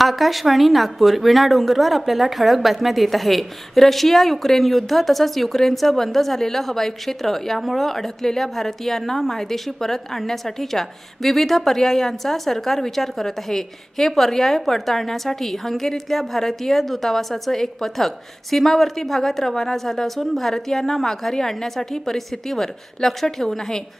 आकाशवाणी नागपूर विणा डोंगरवर आपल्याला ठळक बातम्या देत आहे. रशिया युक्रेन युद्ध तसंच युक्रेनचं बंद झालेलं हवाई क्षेत्र यामुळं अडकलेल्या भारतीयांना मायदेशी परत आणण्यासाठीच्या विविध पर्यायांचा सरकार विचार करत आहे. हे पर्याय पडताळण्यासाठी हंगेरीतल्या भारतीय दूतावासाचं एक पथक सीमावर्ती भागात रवाना झालं असून भारतीयांना माघारी आणण्यासाठी परिस्थितीवर लक्ष ठेवून आहे.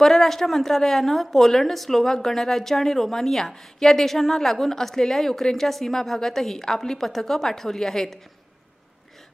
परराष्ट्र मंत्रालयानं पोलंड स्लोव्हाक गणराज्य आणि रोमानिया या देशांना लागून असलेल्या युक्रेनच्या सीमा भागातही आपली पथकं पाठवली आहेत.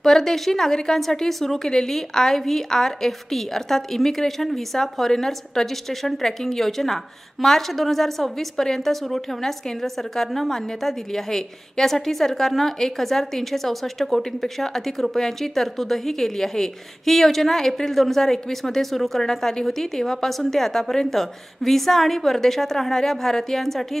परदेशी नागरिकांसाठी सुरू केलेली I V R F T अर्थात immigration visa foreigners registration tracking योजना मार्च दोन हजार सव्वीसपर्यंत सुरू ठेवण्यास केंद्र सरकारनं मान्यता दिली आहे. यासाठी सरकारनं एक हजार तीनशे चौसष्ट कोटींपेक्षा अधिक रुपयांची तरतूदही केली आहे. ही योजना एप्रिल दोन हजार एकवीसमध्ये सुरू करण्यात आली होती. तेव्हापासून ते आतापर्यंत व्हिसा आणि परदेशात राहणाऱ्या भारतीयांसाठी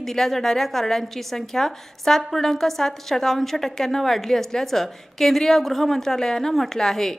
दिल्या जाणाऱ्या कार्डांची संख्या सात पूर्णांक सात शतांश टक्क्यांना वाढली असल्याचं केंद्रीय गृहमंत्री मंत्रालयानं म्हटलं आहे.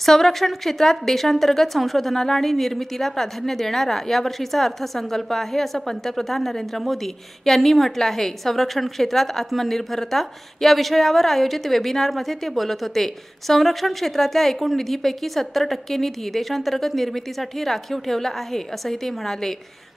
संरक्षण क्षेत्रात देशांतर्गत संशोधनाला आणि निर्मितीला प्राधान्य देणारा यावर्षीचा अर्थसंकल्प आहे असं पंतप्रधान नरेंद्र मोदी यांनी म्हटलं आहे. संरक्षण क्षेत्रात आत्मनिर्भरता या विषयावर आयोजित वेबिनारमध्ये ते बोलत होते. संरक्षण क्षेत्रातल्या एकूण निधीपैकी सत्तर टक्के निधी देशांतर्गत निर्मितीसाठी राखीव ठेवला आहे असंही ते म्हणाले.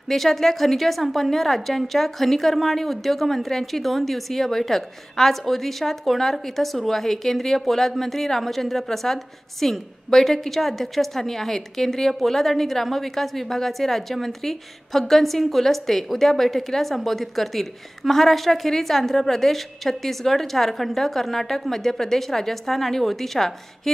देशातल्या खनिज संपन्न राज्यांच्या खनिकर्म आणि उद्योग मंत्र्यांची दोन दिवसीय बैठक आज ओदिशात कोणार्क इथं सुरू आहे. केंद्रीय पोलाद मंत्री रामचंद्र प्रसाद सिंग बैठकीच्या अध्यक्षस्थानी आहेत. केंद्रीय पोलाद आणि ग्रामविकास विभागाचे राज्यमंत्री फग्गन सिंग कुलस्ते उद्या बैठकीला संबोधित करतील. महाराष्ट्राखेरीज आंध्र प्रदेश छत्तीसगड झारखंड कर्नाटक मध्य प्रदेश राजस्थान आणि ओदिशा ही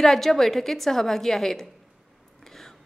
राज्य बैठकीत सहभागी आहेत.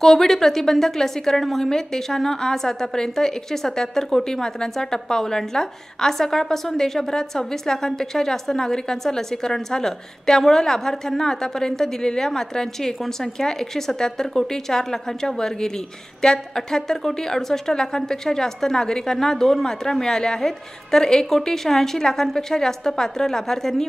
कोविड प्रतिबंधक लसीकरण मोहिमेत देशानं आज आतापर्यंत एकशे सत्याहत्तर कोटी मात्रांचा टप्पा ओलांडला. आज सकाळपासून देशभरात सव्वीस लाखांपेक्षा जास्त नागरिकांचं लसीकरण झालं. त्यामुळं लाभार्थ्यांना आतापर्यंत दिलेल्या मात्रांची एकूण संख्या एकशे सत्याहत्तर कोटी चार लाखांच्या वर गेली. त्यात अठ्याहत्तर कोटी अडुसष्ट लाखांपेक्षा जास्त नागरिकांना दोन मात्रा मिळाल्या आहेत. तर एक कोटी शहाऐंशी लाखांपेक्षा जास्त पात्र लाभार्थ्यांनी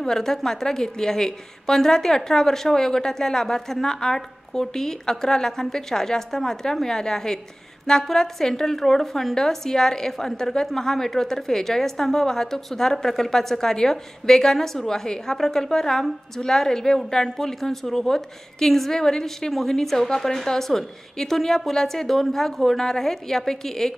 वर्धक मात्रा घेतली आहे. पंधरा ते अठरा वर्ष वयोगटातल्या लाभार्थ्यांना आठ कोटी अकरा लाखांपेक्षा जास्त मात्रा मिळाल्या आहेत. नागपुरात central road fund C R F अंतर्गत महामेट्रोतर्फे जयस्तंभ वाहतूक सुधार प्रकल्पाचं कार्य वेगानं सुरू आहे. हा प्रकल्प राम झुला रेल्वे उड्डाणपूल इथून सुरू होत किंग्जवेवरील श्री मोहिनी चौकापर्यंत असून इथून या पुलाचे दोन भाग होणार आहेत. यापैकी एक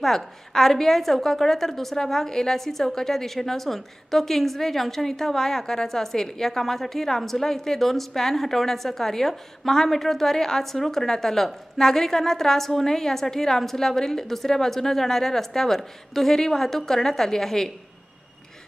भाग आरबीआय चौकाकडे तर दुसरा भाग एलआयसी चौकाच्या दिशेनं असून तो किंग्जवे जंक्शन इथं वाय आकाराचा असेल. या कामासाठी रामझुला इथले दोन स्पॅन हटवण्याचं कार्य महामेट्रोद्वारे आज सुरू करण्यात आलं. नागरिकांना त्रास होऊ नये यासाठी रामझुला पुलावरील दुसऱ्या बाजूने जाणाऱ्या रस्त्यावर दुहेरी वाहतूक करण्यात आली आहे.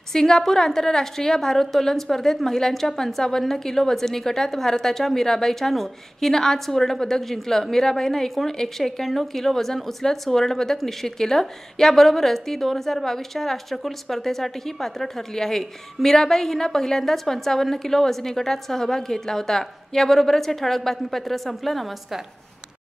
सिंगापूर आंतरराष्ट्रीय भारोत्तोलन स्पर्धेत महिलांच्या पंचावन्न किलो वजनी गटात भारताच्या मीराबाई चानू हिनं आज सुवर्णपदक जिंकलं. मीराबाईनं एकूण एकशे एक्क्याण्णव किलो वजन उचलत सुवर्णपदक निश्चित केलं. याबरोबरच ती दोन हजार बावीसच्या राष्ट्रकुल स्पर्धेसाठीही पात्र ठरली आहे. मीराबाई हिनं पहिल्यांदाच पंचावन्न किलो वजनी गटात सहभाग घेतला होता. याबरोबरच हे ठळक बातमीपत्र संपलं. नमस्कार.